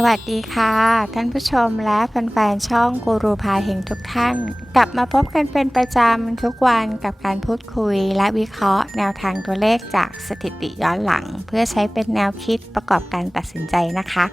สวัสดีค่ะ ท่านผู้ชมและแฟนๆช่องกูรูพาเฮงทุกท่าน กลับมาพบกันเป็นประจำทุกวันกับการพูดคุย และวิเคราะห์แนวทางตัวเลขจากสถิติย้อนหลัง เพื่อใช้เป็นแนวคิดประกอบการตัดสินใจนะคะ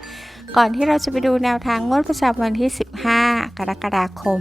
ก่อนที่เราจะไปดูแนวทางงวดประจำวันที่ 15 กรกฎาคม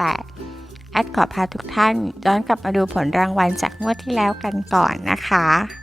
2568 แอดขอพาทุกท่านย้อนกลับมาดูผลรางวัลจากงวดที่แล้วกันก่อนนะคะ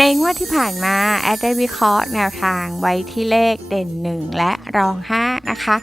ในงวดที่ผ่านมาแอดได้วิเคราะห์แนวทางไว้ที่เลขเด่น 1 และรอง 5 นะคะ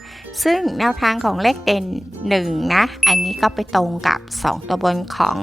ซึ่งแนวทางของเลขเด่น 1 นะ อันนี้ก็ไปตรงกับ 2 ตัวบนของ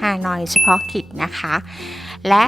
ฮานอยเฉพาะกิจนะคะ และ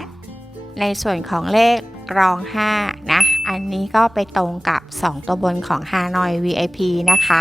ในส่วนของเลข รอง 5 นะ อันนี้ก็ไปตรงกับ 2 ตัวบนของฮานอย VIP นะคะ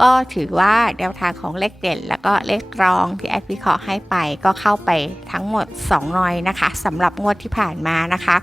ก็ถือว่าแนวทางของเลขเด่น แล้วก็เลขรองที่แอดวิเคราะห์ให้ไปก็เข้าไปทั้งหมด2นอยนะคะสำหรับงวดที่ผ่านมานะคะ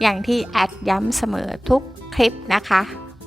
อย่างที่แอดย้ำเสมอทุกคลิปนะคะ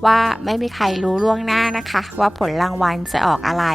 ว่าไม่มีใครรู้ล่วงหน้านะคะ ว่าผลรางวัลจะออกอะไร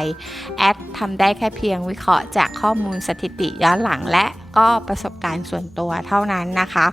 แอดทำได้แค่เพียงวิเคราะห์จากข้อมูลสถิติย้อนหลังและ ก็ประสบการณ์ส่วนตัวเท่านั้นนะคะ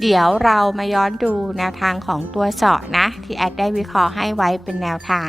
เดี๋ยวเรามาย้อนดูแนวทางของตัวเจาะนะ ที่แอดได้วิเคราะห์ให้ไว้เป็นแนวทาง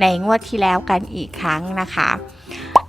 ในงวดที่แล้วกันอีกครั้งนะคะ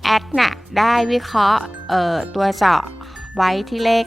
แอดน่ะได้วิเคราะห์เอ่อตัวเจาะไว้ที่เลข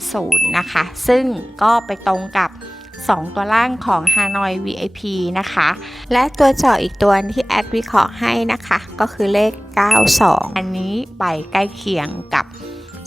50 นะคะ ซึ่งก็ไปตรงกับ 2 ตัวล่างของ Hanoi VIP นะคะ และตัวเจาะอีกตัวที่แอดวิเคราะห์ให้นะคะ ก็คือเลข 92 อันนี้ไปใกล้เคียงกับ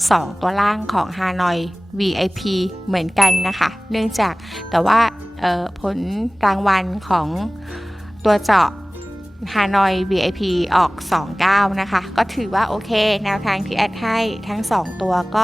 2 ตัวล่างของ Hanoi VIP เหมือนกันนะคะ เนื่องจากแต่ว่าผลรางวัลของตัวเจาะ Hanoi VIP ออก 29 นะคะ ก็ถือว่าโอเค แนวทางที่แอดให้ทั้ง 2 ตัวก็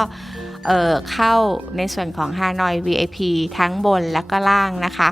เอ่อเข้าในส่วนของ Hanoi VIP ทั้งบนและก็ล่างนะคะ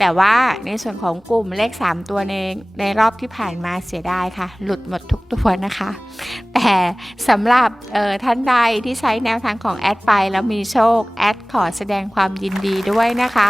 แต่ว่าในส่วนของกลุ่มเลข 3 ตัวในในรอบที่ผ่านมาเสียดายค่ะ หลุดหมดทุกตัวนะคะ แต่สำหรับท่านใดที่ใช้แนวทางของแอดไปแล้วมีโชค แอดขอแสดงความยินดีด้วยนะคะ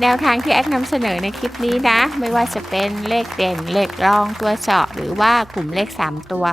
แนวทางที่แอดนำเสนอในคลิปนี้นะ ไม่ว่าจะเป็นเลขเด่น เลขรองตัวเจาะ หรือว่ากลุ่มเลข 3 ตัว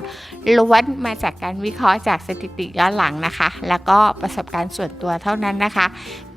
ล้วนมาจากการวิเคราะห์จากสถิติย้อนหลังนะคะ แล้วก็ประสบการณ์ส่วนตัวเท่านั้นนะคะ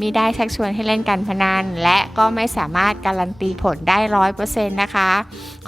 มิได้ชักชวนให้เล่นการพนัน และก็ไม่สามารถการันตีผลได้ร้อยเปอร์เซ็นต์นะคะ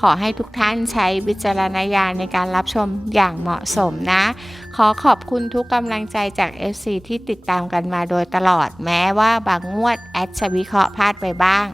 ขอให้ทุกท่านใช้วิจารณญาณในการรับชมอย่างเหมาะสมนะ ขอขอบคุณทุกกำลังใจจาก FC ที่ติดตามกันมาโดยตลอดแม้ว่าบางงวดแอดจะวิเคราะห์พลาดไปบ้าง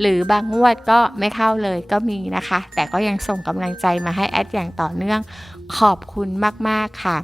หรือบางงวดก็ไม่เข้าเลยก็มีนะคะ แต่ก็ยังส่งกำลังใจมาให้แอดอย่างต่อเนื่อง ขอบคุณมาก ๆ ค่ะ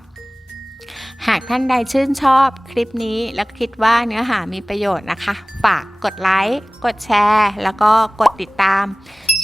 หากท่านใดชื่นชอบคลิปนี้และคิดว่าเนื้อหามีประโยชน์นะคะ ฝากกดไลค์ กดแชร์ แล้วก็กดติดตาม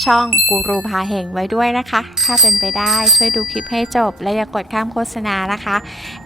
ช่องกูรูพาเฮงไว้ด้วยนะคะ ถ้าเป็นไปได้ช่วยดูคลิปให้จบ และอย่ากดข้ามโฆษณานะคะ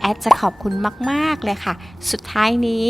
แอดจะขอบคุณมาก ๆ เลยค่ะ สุดท้ายนี้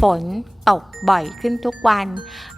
ฝน ตกบ่อยขึ้นทุกวัน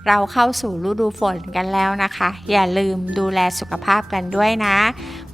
เราเข้าสู่ฤดูฝนกันแล้วนะคะ อย่าลืมดูแลสุขภาพกันด้วยนะ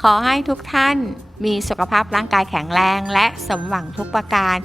ขอให้ทุกท่านมีสุขภาพร่างกายแข็งแรงและสมหวังทุกประการ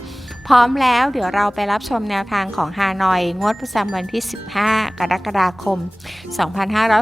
พร้อมแล้วเดี๋ยวเราไปรับชมแนวทางของฮานอยงวดประจำวันที่ 15 กรกฎาคม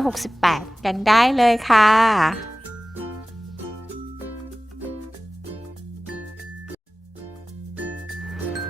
2568 กันได้เลยค่ะ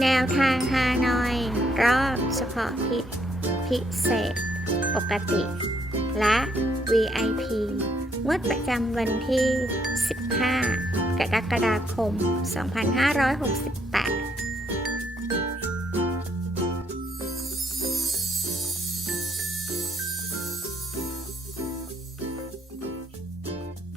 แนวทางฮานอย รอบเฉพาะกิพิเศษ ปกติ และ VIP งวดประจำวันที่ 15 กรกฎาคม 2568